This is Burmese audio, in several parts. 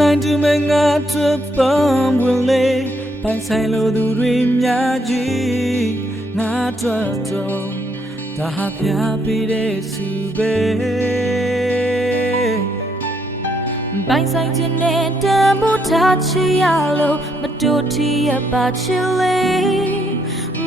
နိုင်တူမငါထွက်ပန်းဝင်လေပိုင်ဆိုင်လို့သူတွေများကြီးငါထွက်တော့ဒါဟာဖျားပေးတဲ့စုပဲပိုင်ဆိုင်ခြင်းနဲ့တန်ဖိုးထားချီရလို့မတူထီရပါချစ်လေ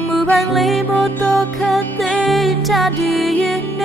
မူပိုင်လေးမတော့ခတ်သေးတာဒီရဲ့နဲ့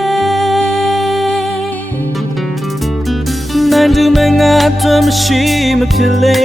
နိုင်တူမငါထွက်မရှိမဖြစ်လေ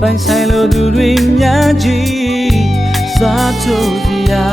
ပိုင်ဆိုင်လို့သူတွေများကြီးစားထုတ်စရာ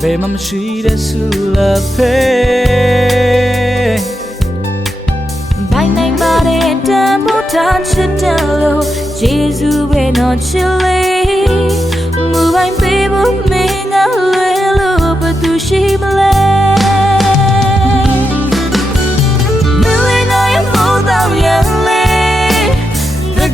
ဘယ်မှမရှိတဲ့စုလက်ဖဲဘိုင်နိုင်ပါတဲ့တန်ဖိုးထားချစ်တယ်လို့ယေရှုပဲတော့ချစ်လေမူပိုင်ပေးဖို့မင်းကလွယ်လို့ဘသူရှိမလဲ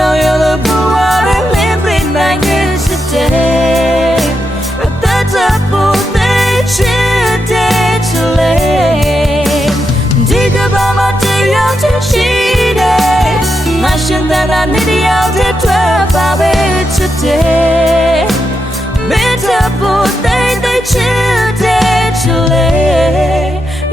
The girl you're the poor and living like it's a day But that's a poor thing she did to lay Dig about my day out to she day Machine that I need out to twelve of it today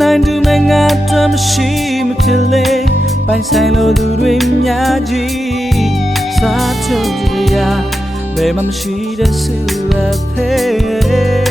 နိုင်တူမငါထွက်မရှိမဖြစ်လေပိုင်ဆိုင်လို့သူတွေများကြီးစားထုတ်စရာဘယ်မှမရှိတဲ့စုလက်ဖဲ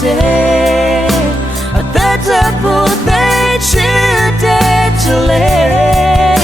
day a better for they should day to lay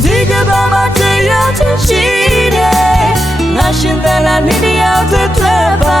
dig about my day out to cheat it nation that I need you to clever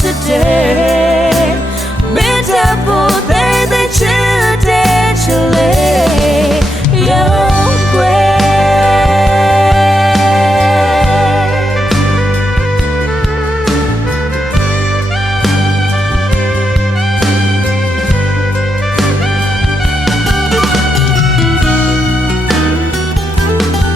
today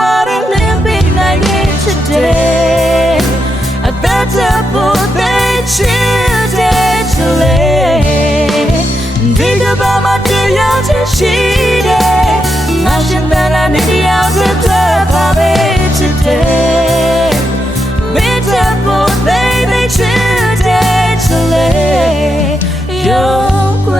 what it